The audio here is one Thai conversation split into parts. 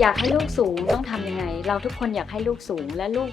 อยากให้ลูกสูงต้องทำยังไง เราทุกคนอยากให้ลูกสูงและลูก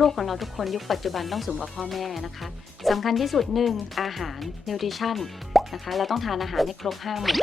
ลูกๆของเราทุกคนยุคปัจจุบันต้องสูงกว่าพ่อแม่นะคะสำคัญที่สุดหนึ่งอาหารนิวทริชั่นนะคะเราต้องทานอาหารให้ครบห้าหมู่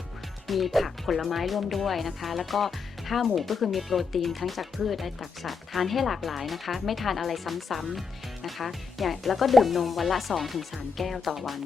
มีผักผลไม้ร่วมด้วยนะคะ แล้วก็ห้าหมู่ก็คือมีโปรตีนทั้งจากพืชและจากสัตว์ทานให้หลากหลายนะคะ ไม่ทานอะไรซ้ำๆ นะคะอย่างแล้วก็ดื่มนมวันละ 2-3 แก้วต่อวัน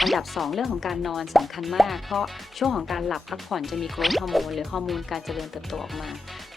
อันดับ 2 เรื่องของการนอนสำคัญมาก เพราะช่วงของการหลับพักผ่อนจะมีโกรทฮอร์โมนหรือฮอร์โมนการเจริญเติบโตออกมา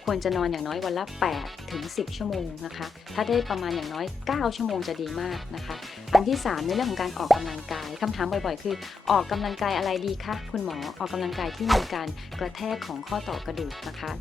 ควรจะนอนอย่างน้อยวันละ 8 ถึง 10 ชั่วโมงนะคะ ถ้าได้ประมาณอย่างน้อย 9 ชั่วโมงจะดีมากนะคะ อันที่ 3 ในเรื่องของการออกกำลังกายคำถามบ่อยๆ คือออกกำลังกายอะไรดีคะคุณหมอออกกำลังกายที่มีการกระแทกของข้อต่อกระดูกนะคะ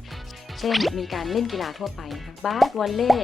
เช่นมีการเล่นกีฬาทั่วไปนะคะบาสวอลเล่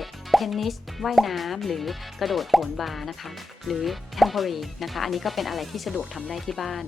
เทนนิสว่ายน้ำหรือกระโดดโหนบานะคะ หรือแทมโพรีนะคะ อันนี้ก็เป็นอะไรที่สะดวกทำได้ที่บ้าน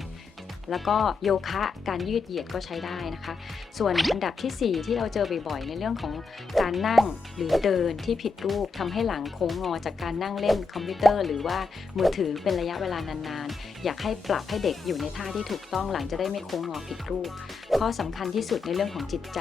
แล้วก็โยคะการยืดเหยียดก็ใช้ได้นะคะ ส่วนอันดับทีสี่4 ที่เราเจอบ่อยๆ ในเรื่องของการนั่งหรือเดินที่ผิดรูปทำให้หลังโค้งงอจากการนั่งเล่นคอมพิวเตอร์ หรือว่ามือถือเป็นระยะเวลานานๆ อยากให้ปรับให้เด็กอยู่ในท่าที่ถูกต้องหลังจะได้ไม่โค้งงอผิดรูปข้อสำคัญที่สุดในเรื่องของจิตใจ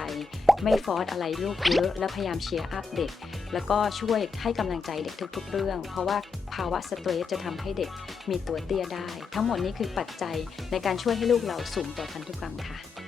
ไม่ฟอร์สอะไรลูกเยอะและพยายามเชียร์อัพเด็ก แล้วก็ช่วยให้กำลังใจเด็กทุก ๆ เรื่อง เพราะว่าภาวะสเตรสจะทำให้เด็กมีตัวเตี้ยได้ ทั้งหมดนี้คือปัจจัยในการช่วยให้ลูกเราสูงต่อพันธุกรรมค่ะ